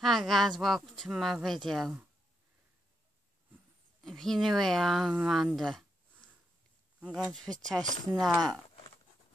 Hi guys, welcome to my video. If you're new here, I'm Amanda. I'm going to be testing out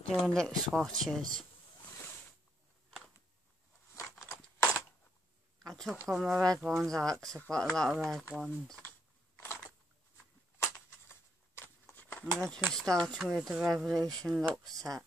doing lip swatches. I took all my red ones out because I've got a lot of red ones. I'm going to be starting with the Revolution look set.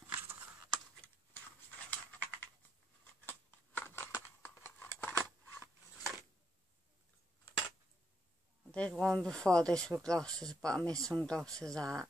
Did one before this with glasses, but I missed some glasses out.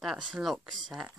That's a look set.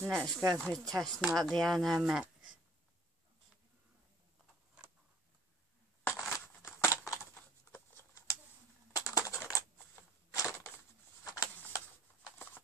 Let's go for testing out the NYX.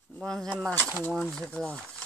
One's a matte and one's a gloss.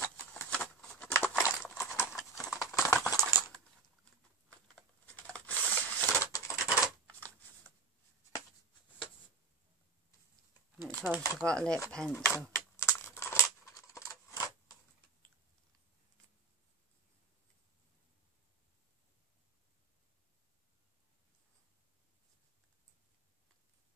Also got a lip pencil.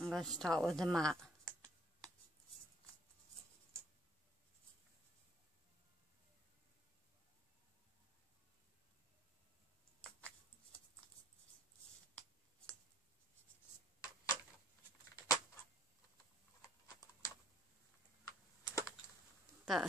I'm going to start with the matte.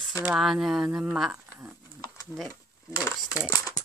That's the liner and the matte lip, lipstick.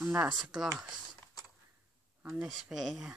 And that's a gloss on this bit here.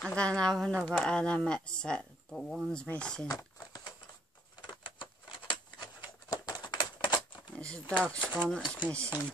And then I have another NYX set, but one's missing. It's a dog one that's missing.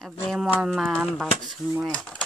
It'll be in one of my handbags somewhere.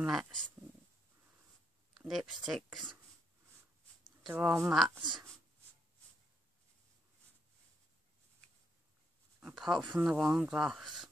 Matte lipsticks. They're all matte. Apart from the one glass.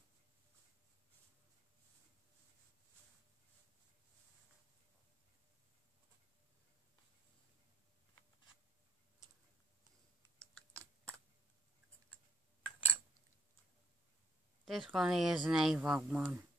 This one is an Avon one.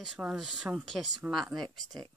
This one's a Sunkissed matte lipstick.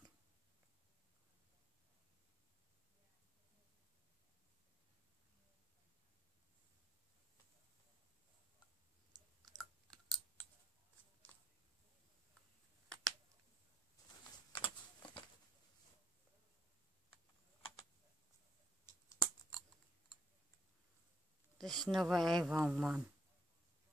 This is another Avon one.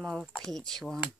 More peach one.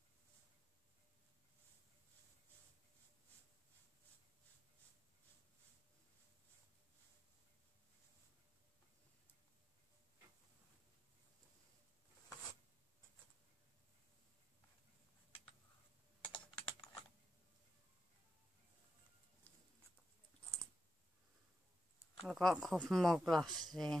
I've got a couple more glasses here.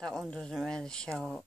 That one doesn't really show up.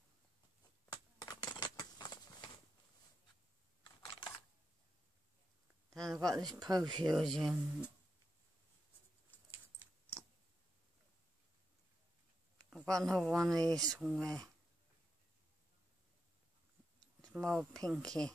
Then I've got this Profusion. I've got another one of these somewhere. It's more pinky.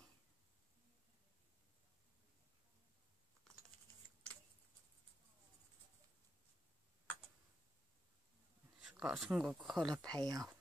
Got some good colour payoff.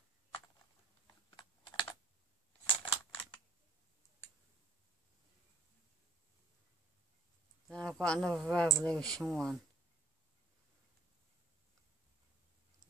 Then I've got another Revolution one.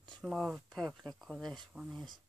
It's more purple colour this one is.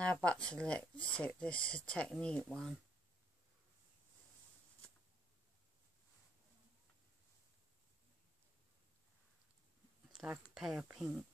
Now back to lipstick. This is a Technique one. Like pale pink.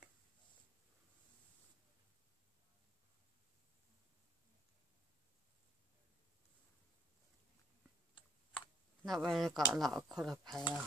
Not really got a lot of colour pale.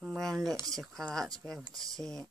I'm wearing lipstick, I like to be able to see it.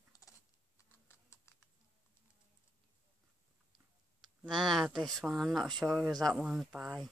Then I this one, I'm not sure who that one's by.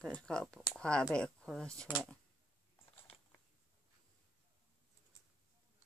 But it's got quite a bit of colour to it.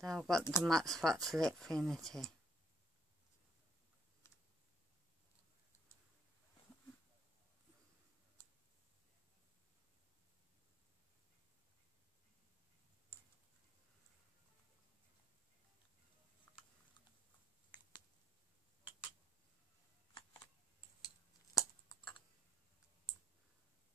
Then I've got the Max Factor Lipfinity.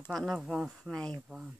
I've got another one from Avon.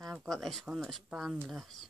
I've got this one that's bandless.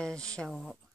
Doesn't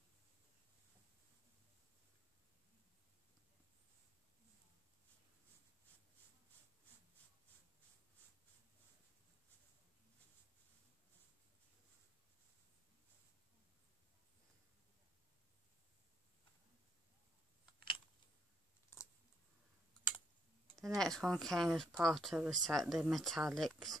The next one came as part of a set, the metallics.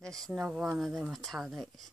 This is another one of the metallics.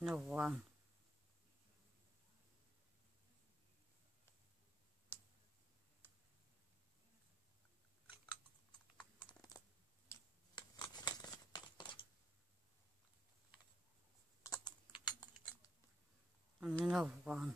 There's no one. Another one.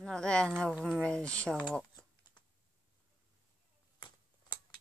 Not there, no one really show up.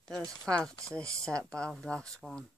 There's five to this set, but I've lost one.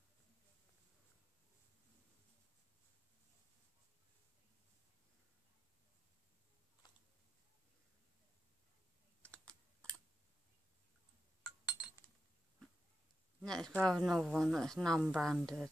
Let's grab another one that's non-branded.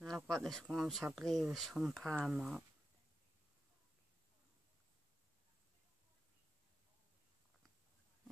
And I've got this one which I believe is from Primark.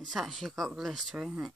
It's actually got glitter in it.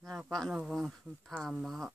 Now I've got another one from Primark.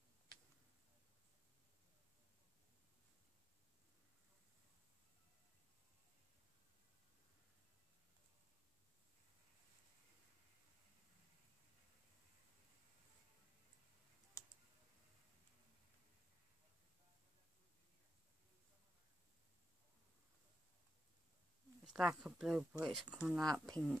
It's like a blue but it's coming out pink.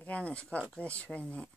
Again it's got glitter in it.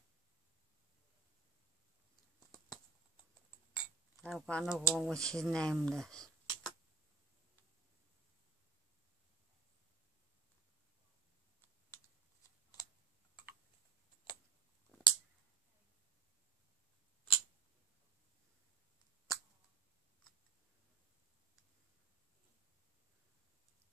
I've got another one which is nameless.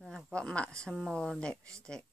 Then I've got more lipstick.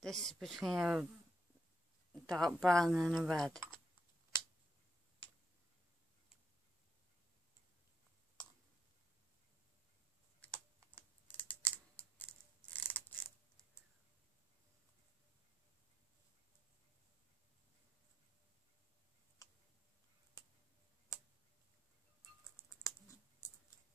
This is between a dark brown and a red.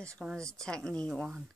This one is a Technique one.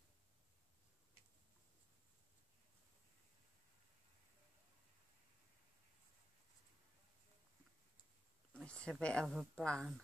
It's a bit of a brown.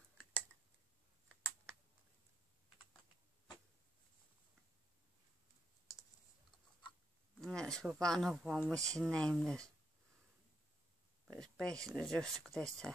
Next we've got another one which is nameless. But it's basically just glitter.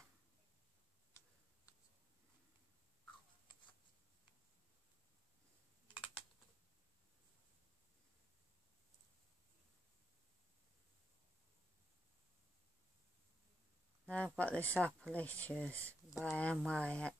I've got this Appalachians by NYX.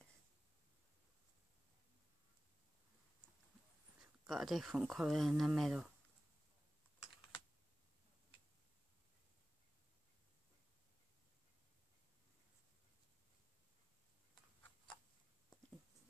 Got a different colour in the middle.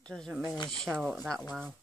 doesn't really show up that well.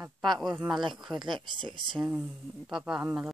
I'm back with my liquid lipsticks and bye bye my